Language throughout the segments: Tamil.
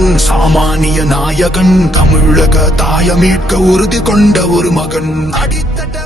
நாயகன் சாமானிய நாயகன் தமிழக தாய மீட்க உறுதி கொண்ட ஒரு மகன். அடித்தட்ட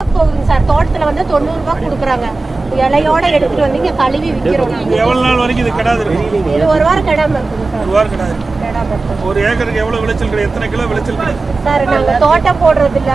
போகுதுங்க சார் தோட்டத்துல வந்து தொண்ணூறு ரூபாய் கொடுக்குறாங்க. இலையோட எடுத்துட்டு வந்து இங்க கழுவி விக்கிறோம். எவ்வளவு நாள் வரைக்கும் இது கிடாது இது ஒரு வாரம் கிடாம ஒரு வாரம் கிடாது. ஒரு ஏக்கருக்கு எவ்வளவு விளைச்சல் கிடையாது எத்தனை கிலோ விளைச்சல் சார் நாங்க தோட்டம் போடுறது இல்ல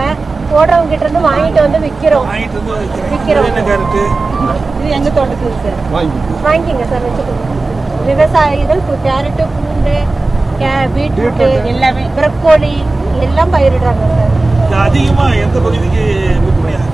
போடுறவங்க கிட்ட இருந்து வாங்கிட்டு வந்து விக்கிறோம். வாங்கிட்டு வந்து விக்கிறோம். இது என்ன கேரட்டு? இது எங்க தோட்டத்துக்கு சார். வாங்கிக்கங்க சார் வச்சுக்கோங்க. விவசாய இதழ் கேரட்டு பூண்டு கே- பீட்ரூட்டு எல்லாமே ப்ரக்கோலி எல்லாம் பயிரிடுறாங்க சார். இது அதிகமா எந்த பகுதிக்கு விற்பனையாக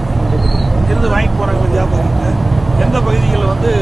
இருந்து வாங்கிட்டு போறாங்க வியாபாரிங்க எந்த பகுதிகளில் வந்து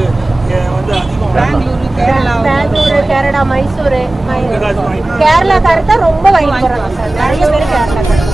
வந்து அதிகம் பெங்களூரு கேரளா மைசூரு மை- ஏதாச்சும் வாங்கிட்டு கேரளாக்காரர் தான் ரொம்ப வாங்கிட்டு போறாங்க சார். நிறைய பேர் கேரளாக்காரர்.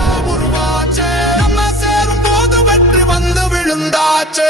நம்ம சேரும் போது வெற்றி வந்து விழுந்தாச்சே.